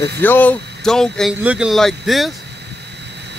If your donk ain't looking like this,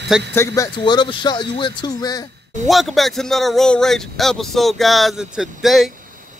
take take it back to whatever shot you went to, man. Welcome back to another Road Rage episode, guys. And today,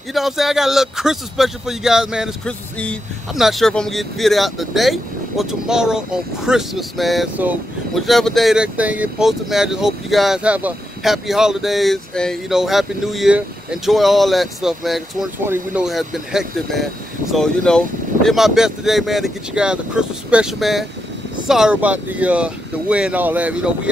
you know what I'm saying? I got a little Christmas special for you guys, man. It's Christmas Eve. I'm not sure if I'm gonna get the video out today or tomorrow on Christmas, man. So whichever day that thing get posted, man, I just hope you guys have a happy holidays and you know, happy new year. Enjoy all that stuff, man. 2020 we know has been hectic, man. So, you know, did my best today, man, to get you guys a Christmas special, man. Sorry about the uh the wind all that. You know, we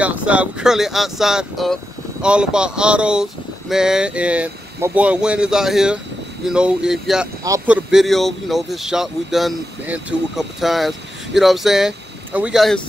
outside, We're currently outside of all about autos, man, and my boy Win is out here. You know, if y'all I'll put a video, you know, of his shop we done into a couple times. You know what I'm saying? And we got his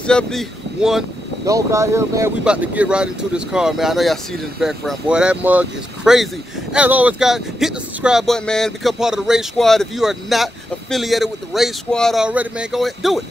71 donk out here, man. We about to get right into this car, man. I know y'all see it in the background. Boy, that mug is crazy. As always, guys, hit the subscribe button, man. Become part of the Rage Squad. If you are not affiliated with the Rage Squad already, man, go ahead, do it.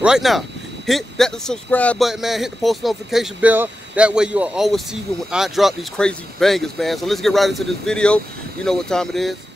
Right now. Hit that subscribe button, man. Hit the post notification bell. That way you'll always see when I drop these crazy bangers, man. So let's get right into this video. You know what time it is.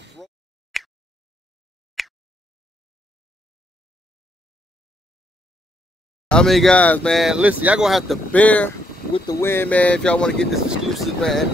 I mean, guys, man, listen, y'all gonna have to bear with the wind, man, if y'all want to get this exclusive, man.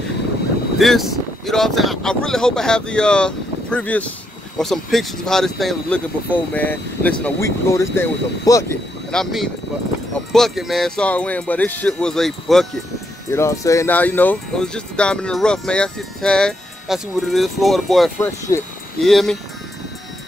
This, you know what I'm saying? I really hope I have the uh, previous or some pictures of how this thing was looking before, man. Listen, a week ago, this thing was a bucket, and I mean it, but a bucket, man. Sorry, wind, but this shit was a bucket. You know what I'm saying? Now, you know, it was just a diamond in the rough, man. I see the tag. I see what it is. Florida boy, fresh shit. You hear me?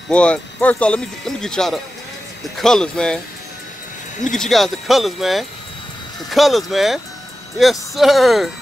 Boy, first off, let me let me get y'all the, the colors, man. Let me get you guys the colors, man. The colors, man. Yes, sir.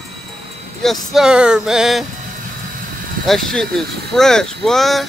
Yes, sir, man. That shit is fresh, boy.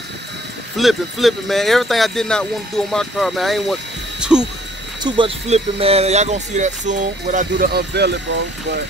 Flipping, flipping, man. Everything I did not want to do on my car, man. I ain't want too too much flipping, man. Y'all gonna see that soon when I do the unveil it, bro. But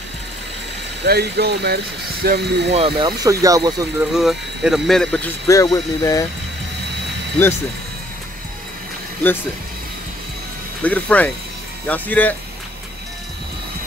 there you go, man. This is 71, man. I'm gonna show you guys what's under the hood in a minute, but just bear with me, man. Listen. Listen. Look at the frame. Y'all see that?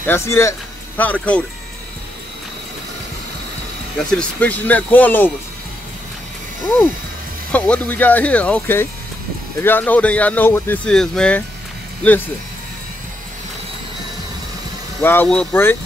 Y'all see that? Powder coated. Y'all see the suspension that coilovers. Ooh. What do we got here? Okay. If y'all know, then y'all know what this is, man. Listen. Wilwood brakes.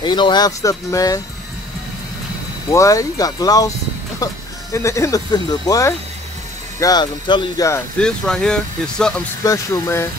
Ain't no half stepping, man. Boy, you got gloss in the in the fender, boy. Guys, I'm telling you guys, this right here is something special, man.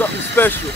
Something special.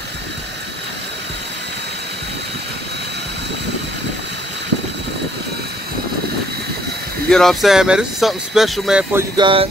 You get what I'm saying, man? This is something special, man, for you guys.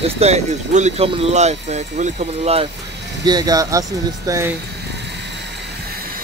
This thing is really coming to life, man. It's really coming to life. Again, guys, I seen this thing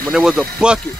when there was a bucket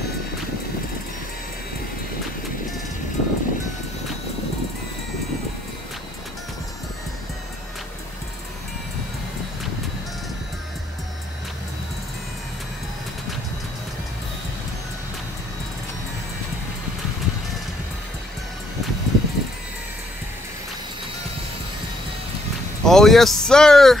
Oh yes, sir.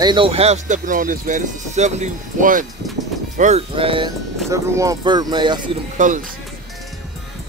Ain't no half stepping on this, man. This is 71 vert, man. 71 vert, man. I see them colors.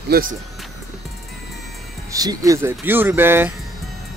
Listen. She is a beauty, man.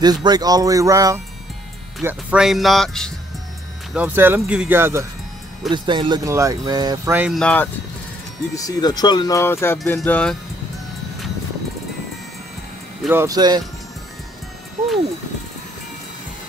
This brake all the way around. You got the frame notched. You know what I'm saying? Let me give you guys a what this thing looking like, man. Frame notch. You can see the trailing arms have been done. You know what I'm saying? Woo.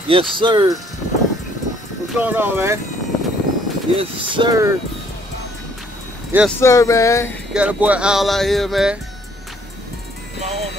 Yes, sir. What's going on, man? Yes, sir. Yes, sir, man. Got a boy Al out here, man. My own,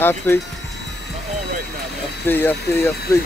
uh, I feel, my own right now, I man. feel, you, I feel, I feel.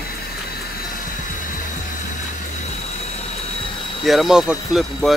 Yeah, that motherfucker flipping, boy.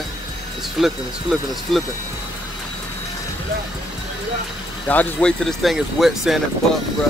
It's flipping, it's flipping, it's flipping. Y'all just wait till this thing is wet, sand, and buff, bro.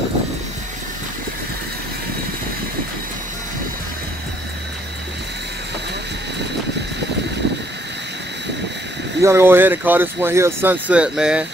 We're gonna go ahead and call this one here Sunset, man.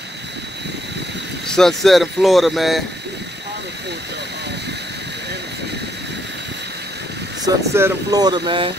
Sunset in Florida, man. Sunset in Florida, man.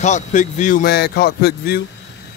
Cockpit view, man. Cockpit view.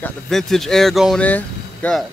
Got the vintage air going in. God.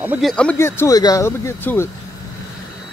I'm gonna get I'm gonna get to it, guys. I'm gonna get to it.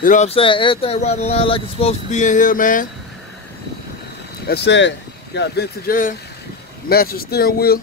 You know what I'm saying? Everything right in line like it's supposed to be in here, man. That's it. Got vintage air, matching steering wheel.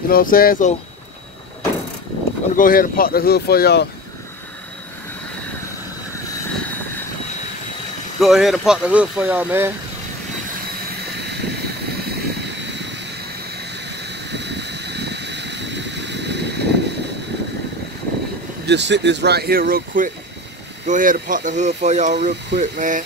You know what I'm saying? So I'm gonna go ahead and pop the hood for y'all. Go ahead and pop the hood for y'all, man. Just sit this right here real quick. Go ahead and pop the hood for y'all real quick, man.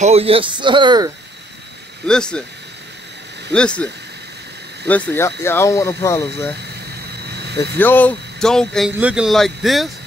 Oh, yes, sir. Listen. Listen. Listen, y'all, y'all I don't want no problems, man. If your donk ain't looking like this,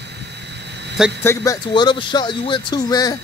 take take it back to whatever shot you went to, man.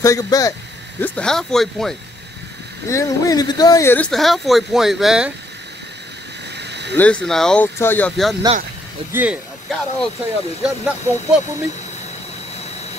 Take it back. This the halfway point. Yeah, we ain't even done yet. This the halfway point, man. Listen, I always tell y'all if y'all not, again, I gotta always tell y'all this. Y'all not gonna fuck with me.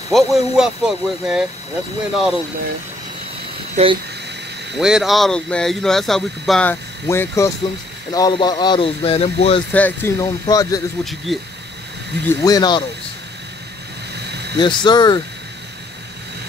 Fuck with who I fuck with, man. That's Win Autos, man. Okay? Win Autos, man. You know, that's how we combine Win Customs and all of our autos, man. Them boys tag team on the project is what you get. You get Win Autos. Yes, sir.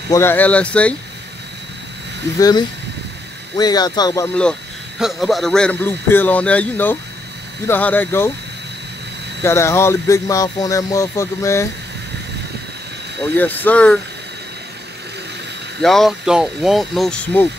Boy, got LSA. You feel me? We ain't gotta talk about them little about the red and blue pill on there, you know. You know how that go. Got that Harley Big Mouth on that motherfucker, man. Oh yes, sir. Y'all don't want no smoke.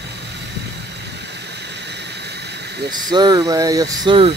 Yes, sir, man. Yes, sir.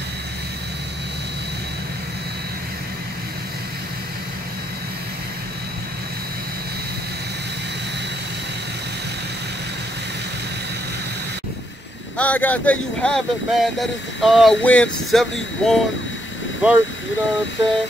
All right, guys, there you have it, man. That is uh, Win 71 Vert. You know what I'm saying?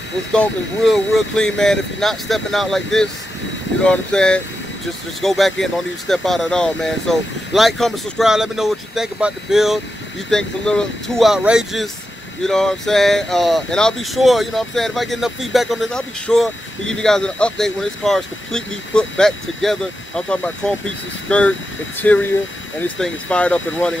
This donk is real, real clean, man. If you're not stepping out like this, you know what I'm saying? Just, just go back in. Don't even step out at all, man. So, like, comment, subscribe. Let me know what you think about the build. You think it's a little too outrageous? You know what I'm saying? Uh, and I'll be sure, you know what I'm saying, if I get enough feedback on this, I'll be sure to give you guys an update when this car is completely put back together. I'm talking about chrome pieces, skirt, interior, and this thing is fired up and running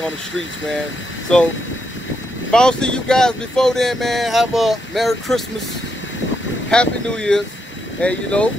on the streets, man. So, if I don't see you guys before then, man, have a Merry Christmas, Happy New Year's, and you know,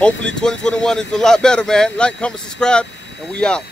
hopefully 2021 is a lot better, man. Like, comment, subscribe, and we out.